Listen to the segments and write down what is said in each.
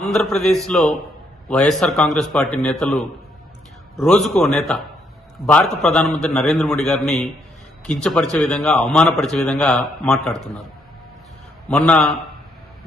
ఆంధ్రప్రదేశ్లో వైఎస్ఆర్ కాంగ్రెస్ పార్టీ నేతలు రోజుకో నేత భారత ప్రధానమంత్రి నరేంద్ర మోడీ గారిని కించపరిచే విధంగా అవమానపరిచే విధంగా మాట్లాడుతున్నారు. మొన్న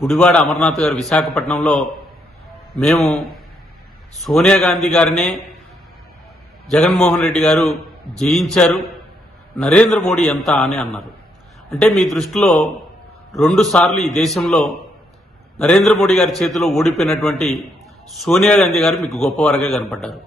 గుడివాడ అమర్నాథ్ గారు విశాఖపట్నంలో మేము సోనియా గాంధీ గారినే జగన్మోహన్ రెడ్డి గారు జయించారు నరేంద్ర మోడీ ఎంత అని అన్నారు. అంటే మీ దృష్టిలో రెండుసార్లు ఈ దేశంలో నరేంద్ర మోడీ గారి చేతిలో ఓడిపోయినటువంటి సోనియా గాంధీ గారు మీకు గొప్పవారుగా కనపడ్డారు.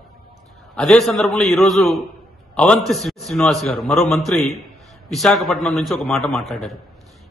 అదే సందర్భంలో ఈరోజు అవంతి శ్రీ- శ్రీనివాస్ గారు మరో మంత్రి విశాఖపట్నం నుంచి ఒక మాట మాట్లాడారు.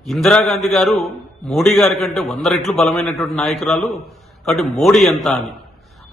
ఇందిరాగాంధీ గారు మోడీ గారి కంటే వంద రెట్లు బలమైనటువంటి నాయకురాలు కాబట్టి మోడీ ఎంత అని.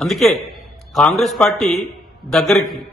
అందుకే కాంగ్రెస్ పార్టీ దగ్గరికి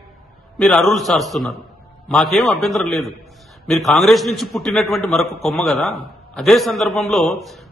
మీరు అరువులు సారుస్తున్నారు. మాకేం అభ్యంతరం లేదు. మీరు కాంగ్రెస్ నుంచి పుట్టినటువంటి మరొక కొమ్మ కదా. అదే సందర్భంలో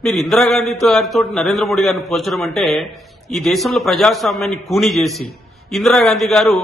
మీరు ఇందిరాగాంధీతో గారితో నరేంద్ర మోడీ గారిని పోల్చడం అంటే ఈ దేశంలో ప్రజాస్వామ్యాన్ని కూనీ చేసి ఇందిరాగాంధీ గారు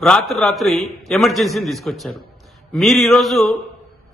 రాత్రి రాత్రి ఎమర్జెన్సీని తీసుకొచ్చారు. మీరు ఈరోజు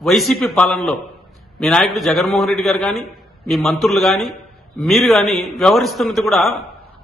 వైసీపీ పాలనలో మీ నాయకుడు జగన్మోహన్ రెడ్డి గారు కానీ మీ మంత్రులు కానీ మీరు కానీ వ్యవహరిస్తున్నది కూడా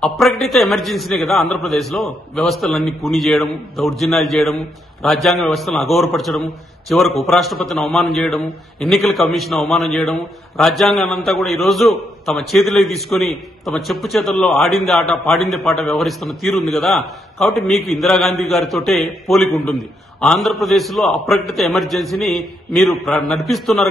అప్రకటిత ఎమర్జెన్సీనే కదా ఆంధ్రప్రదేశ్లో వ్యవస్థలన్నీ కూని చేయడం దౌర్జన్యాలు చేయడం రాజ్యాంగ వ్యవస్థలను అగౌరవపరచడం చివరకు ఉపరాష్ట్రపతిని అవమానం చేయడం ఎన్నికల కమిషన్ అవమానం చేయడం రాజ్యాంగాన్నంతా కూడా ఈరోజు తమ చేతిలోకి తీసుకుని తమ చెప్పు చేతుల్లో ఆడింది ఆట పాడింది పాట వ్యవహరిస్తున్న తీరుంది కదా. కాబట్టి మీకు ఇందిరాగాంధీ గారితోటే పోలిక ఉంటుంది. ఆంధ్రప్రదేశ్లో అప్రకటిత ఎమర్జెన్సీని మీరు నడిపిస్తున్నారు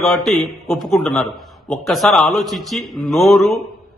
కాబట్టి ఒప్పుకుంటున్నారు. ఒక్కసారి ఆలోచించి నోరు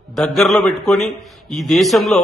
దగ్గరలో పెట్టుకొని ఈ దేశంలో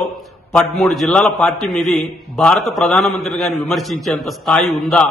పదమూడు జిల్లాల పార్టీ మీది భారత ప్రధానమంత్రిని గాని విమర్శించేంత స్థాయి ఉందా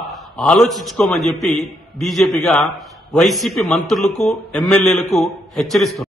ఆలోచించుకోమని చెప్పి బీజేపీగా వైసీపీ మంత్రులకు ఎమ్మెల్యేలకు హెచ్చరిస్తున్నారు